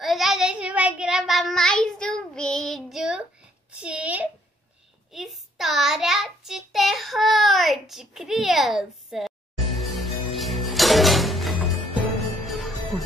Hoje a gente vai gravar mais um vídeo de história de terror de criança.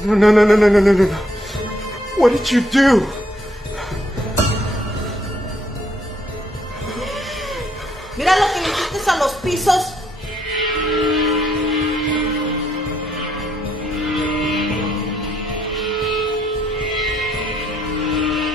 No, no, no, no, no, no, no. What did you do? Mira lo que le hiciste a los pisos.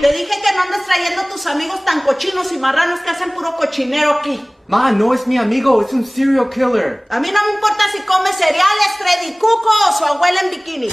Te dije que no andes trayendo a tus amigos tan cochinos y marranos que hacen puro cochinero aquí. Ma, no es mi amigo, es un serial killer. A mí no me importa si come cereales, Freddy Cuco o su abuela en bikini.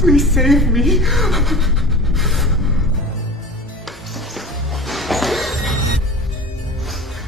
Please save me.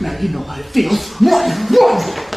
Now you know how it feels. Run, run!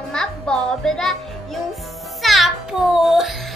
uma abóbora e um sapo.